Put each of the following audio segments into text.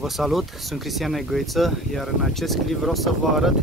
Vă salut, sunt Cristian Negoiță, iar în acest clip vreau să vă arăt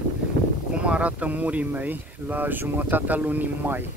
cum arată murii mei la jumătatea lunii mai.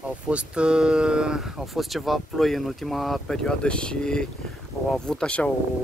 Au fost, uh, au fost ceva ploi în ultima perioadă și au avut așa o,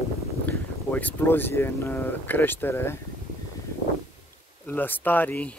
o explozie în uh, creștere. Lăstarii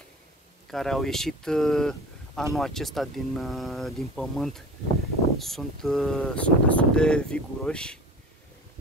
care au ieșit uh, anul acesta din, uh, din pământ sunt, uh, sunt destul de viguroși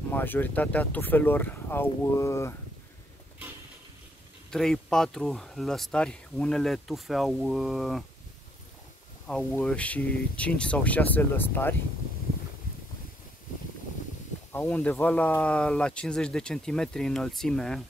majoritatea tufelor au 3-4 uh, lăstari, unele tufe au, uh, au uh, și 5 sau 6 lăstari. Au undeva la, la 50 de centimetri înălțime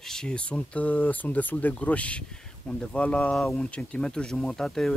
și sunt, sunt destul de groși, undeva la un centimetru jumătate,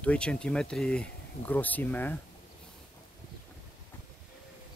2 centimetri grosime.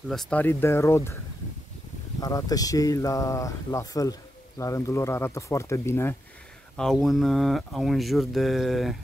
Lăstarii de rod arată și ei la, la fel, la rândul lor arată foarte bine. Au în, au în jur de,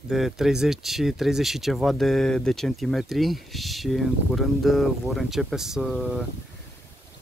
de 30, 30 și ceva de, de centimetri și în curând vor începe să,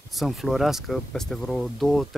să înflorească peste vreo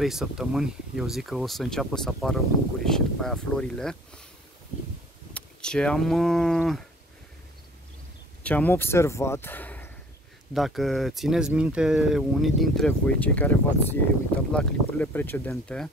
2-3 săptămâni. Eu zic că o să înceapă să apară mugurii și după aia florile. Ce am ce am observat, dacă țineți minte unii dintre voi, cei care v-ați uitat la clipurile precedente,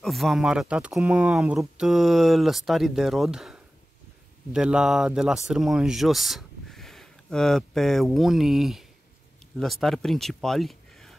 v-am arătat cum am rupt uh, lăstarii de rod de la, de la sârmă în jos. Uh, pe unii lăstari principali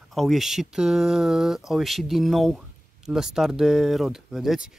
au ieșit, uh, au ieșit din nou lăstari de rod, vedeți?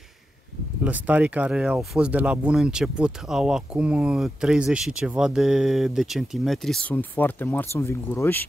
Lăstarii care au fost de la bun început au acum 30 uh, și ceva de, de centimetri, sunt foarte mari, sunt viguroși,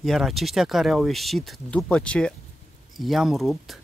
iar aceștia care au ieșit după ce i-am rupt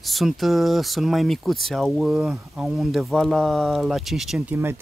sunt, uh, sunt mai micuți, au, uh, au undeva la, la 5 cm.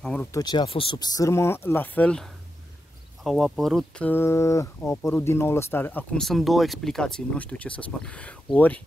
Am rupt tot ce a fost sub sârmă, la fel au apărut, au apărut din nou lăstare. Acum sunt două explicații, nu știu ce să spun. Ori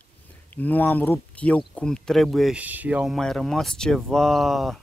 nu am rupt eu cum trebuie și au mai rămas ceva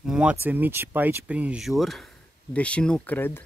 moațe mici pe aici prin jur, deși nu cred,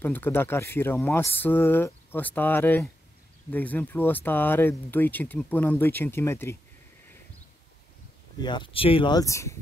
pentru că dacă ar fi rămas, ăsta are, de exemplu, ăsta are 2 cm până în 2 cm. Iar ceilalți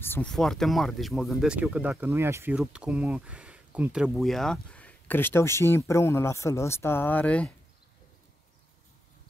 sunt foarte mari, deci mă gândesc eu că dacă nu i-aș fi rupt cum, cum trebuia, creșteau și ei împreună la fel. Ăsta are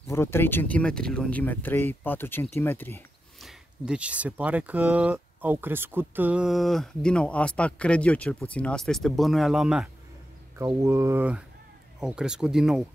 vreo 3 cm lungime, 3-4 cm. Deci se pare că au crescut uh, din nou. Asta cred eu cel puțin, asta este bănuiala mea. Că au, uh, au crescut din nou.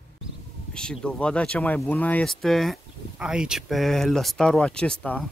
Și dovada cea mai bună este aici, pe lăstarul acesta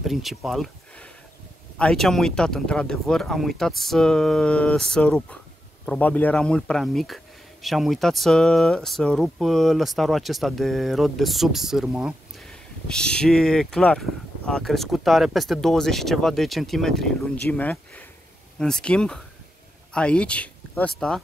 principal. Aici am uitat, într-adevăr, am uitat să, să rup. Probabil era mult prea mic și am uitat să, să rup uh, lăstarul acesta de rod de sub sârmă. Și clar a crescut are peste 20 și ceva de centimetri lungime. În schimb aici ăsta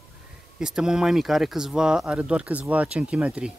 este mult mai mic, are, câțiva, are doar câțiva centimetri.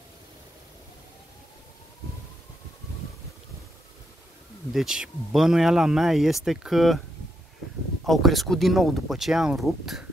Deci bănuiala mea este că au crescut din nou după ce am rupt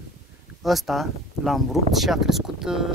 ăsta l-am rupt și a crescut uh,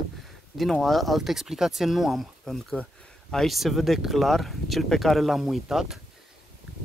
din nou, altă explicație nu am, pentru că aici se vede clar, cel pe care l-am uitat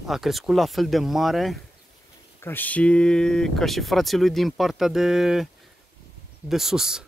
a crescut la fel de mare ca și, ca și frații lui din partea de, de sus.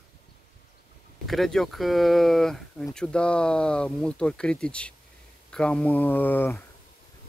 Cred eu că, în ciuda multor critici că am uh,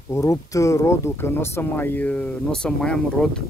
rupt rodul, că nu o să mai, uh, n-o să mai am rod,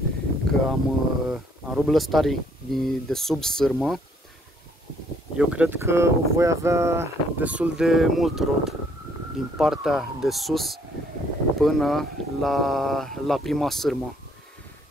că am, uh, am rupt lăstarii de sub sârmă, eu cred că voi avea destul de mult rod din partea de sus până la, la prima sârmă.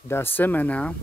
De asemenea,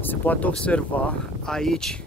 se poate observa aici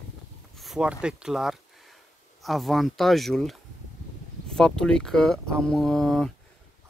foarte clar avantajul faptului că am,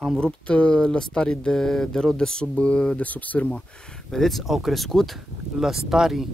am rupt lăstarii de, de rod de sub, de sub sârmă. Vedeți, au crescut lăstarii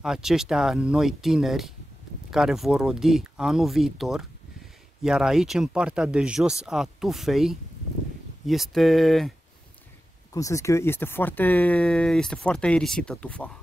aceștia noi tineri care vor rodi anul viitor, iar aici în partea de jos a tufei este, cum să zic eu, este foarte, este foarte aerisită tufa.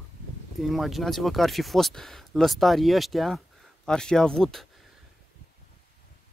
Imaginați-vă că ar fi fost lăstarii ăștia, ar fi avut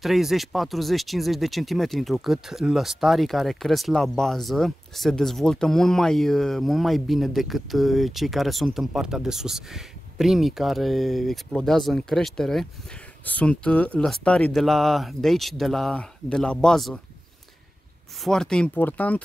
30, 40, 50 de centimetri, întrucât lăstarii care cresc la bază se dezvoltă mult mai, mult mai bine decât uh, cei care sunt în partea de sus. Primii care explodează în creștere sunt uh, lăstarii de, la, de aici, de la, de la bază. Foarte important,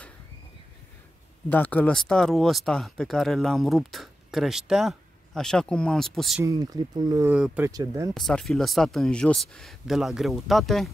dacă lăstarul ăsta pe care l-am rupt creștea, așa cum am spus și în clipul uh, precedent, s-ar fi lăsat în jos de la greutate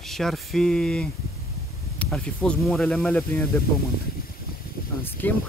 și ar fi, ar fi fost murele mele pline de pământ. În schimb,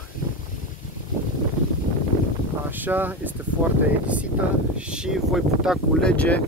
așa este foarte erisită și voi putea culege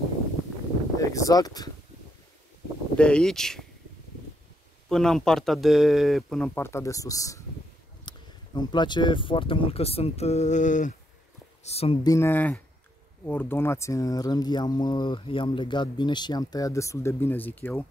exact de aici până în partea de, până în partea de sus. Îmi place foarte mult că sunt, uh, sunt bine ordonați în rând, i-am, uh, i-am legat bine și i-am tăiat destul de bine, zic eu,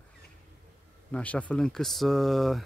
în așa fel încât să,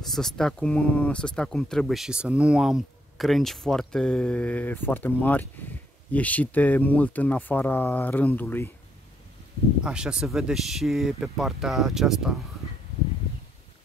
să, stea cum, să stea cum trebuie și să nu am crengi foarte, foarte mari, ieșite mult în afara rândului. Așa se vede și pe partea aceasta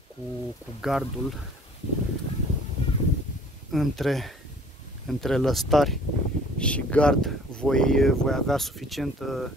cu, cu gardul între, între lăstari și gard voi, voi avea suficientă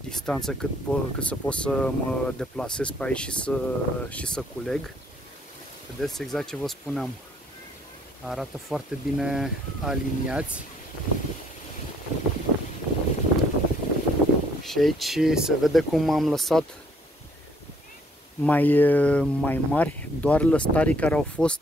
distanță cât, po- cât să pot să mă deplasez pe aici și să, și să culeg. Vedeți exact ce vă spuneam. Arată foarte bine aliniați. Și aici se vede cum am lăsat mai, mai mari, doar lăstarii care au fost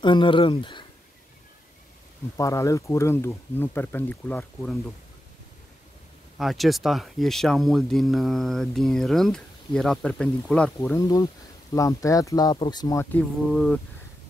în rând, în paralel cu rândul, nu perpendicular cu rândul. Acesta ieșea mult din, din rând, era perpendicular cu rândul, l-am tăiat la aproximativ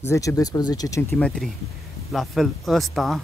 10-12 cm. La fel ăsta,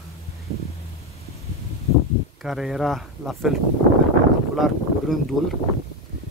care era la fel perpendicular cu rândul,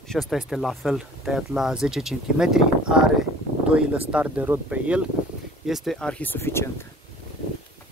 și ăsta este la fel tăiat la 10 cm, are doi lăstari de rod pe el, este arhisuficient.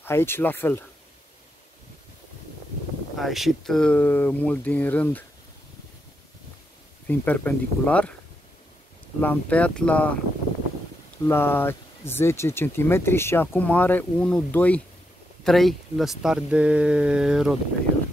Aici la fel. A ieșit uh, mult din rând fiind perpendicular. L-am tăiat la, la 10 cm și acum are 1, 2, 3 lăstari de rod pe el.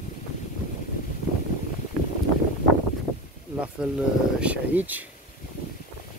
La fel uh, și aici.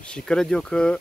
Și cred eu că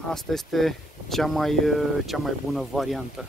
asta este cea mai, uh, cea mai bună variantă.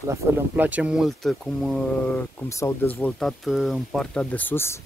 La fel îmi place mult cum, uh, cum s-au dezvoltat în partea de sus.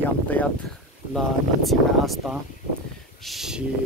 I-am tăiat la înălțimea asta și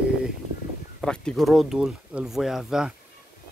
practic rodul îl voi avea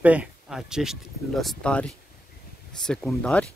pe acești lăstari secundari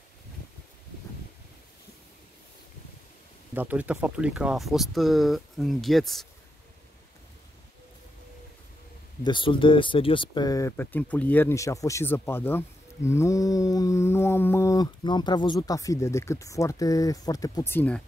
datorită faptului că a fost uh, îngheț destul de serios pe, pe timpul iernii și a fost și zăpadă, nu, nu, am, uh, nu am prea văzut afide, decât foarte, foarte puține.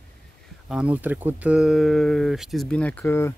Anul trecut uh, știți bine că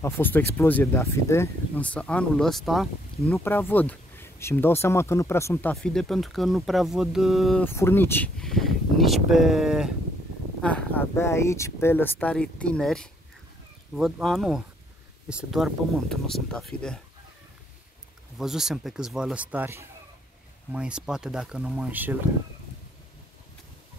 a fost o explozie de afide, însă anul ăsta nu prea văd. Și îmi dau seama că nu prea sunt afide pentru că nu prea văd uh, furnici. Nici pe... Ah, abia aici, pe lăstarii tineri, văd... A, nu, este doar pământ, nu sunt afide. Văzusem pe câțiva lăstari mai în spate, dacă nu mă înșel.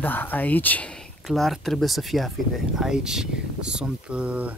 Da, aici clar trebuie să fie afide. Aici sunt uh,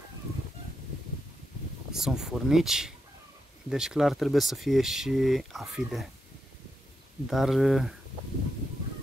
sunt furnici, deci clar trebuie să fie și afide. Dar uh,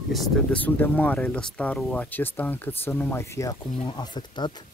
este destul de mare lăstarul acesta încât să nu mai fie acum afectat.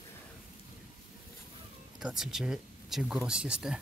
Uitați ce, ce gros este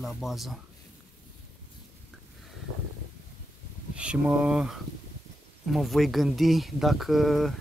la bază. Și mă, mă voi gândi dacă,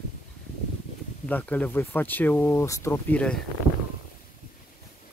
dacă le voi face o stropire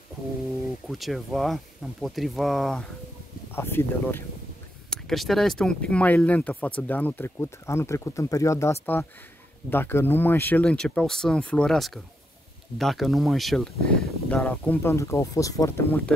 cu, cu ceva împotriva afidelor. Creșterea este un pic mai lentă față de anul trecut. Anul trecut, în perioada asta, dacă nu mă înșel, începeau să înflorească. Dacă nu mă înșel. Dar acum, pentru că au fost foarte multe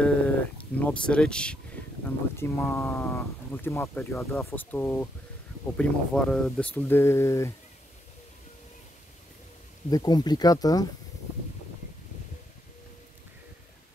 nopți reci în ultima, în ultima perioadă, a fost o, o primăvară destul de, de complicată,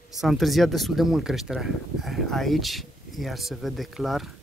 s-a întârziat destul de mult creșterea. Aici, iar se vede clar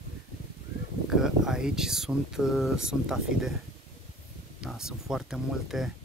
că aici sunt, sunt afide. Da, sunt foarte multe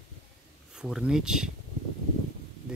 furnici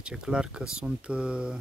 deci e clar că sunt, uh,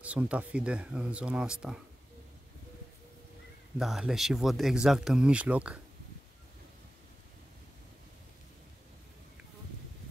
sunt afide în zona asta. Da, le și văd exact în mijloc.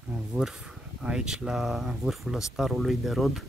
În vârf, aici la vârful ăstarului de rod,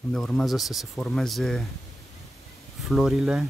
unde urmează să se formeze florile.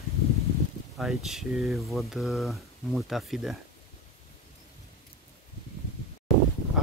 Aici văd uh, multe afide.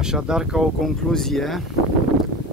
Așadar, ca o concluzie,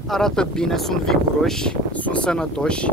arată bine, sunt viguroși, sunt sănătoși.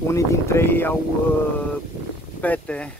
Unii dintre ei au uh, pete,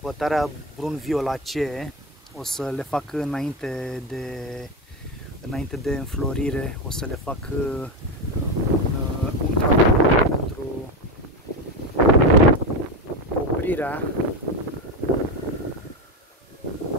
pătarea brun violacee, o să le fac înainte de, înainte de înflorire, o să le fac uh, un tratament pentru oprirea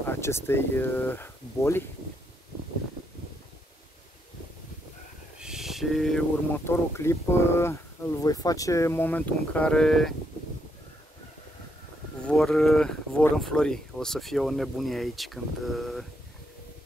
acestei uh, boli și următorul clip uh, îl voi face în momentul în care vor, uh, vor înflori. O să fie o nebunie aici când uh,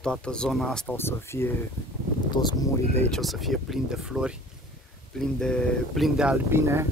toată zona asta o să fie, toți murii de aici o să fie plini de flori, plini de, plin de albine.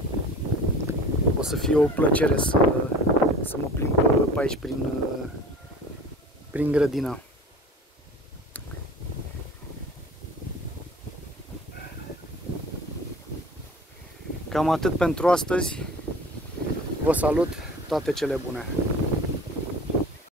O să fie o plăcere să, să mă plimb pe aici prin, prin grădina. Cam atât pentru astăzi. Vă salut, toate cele bune!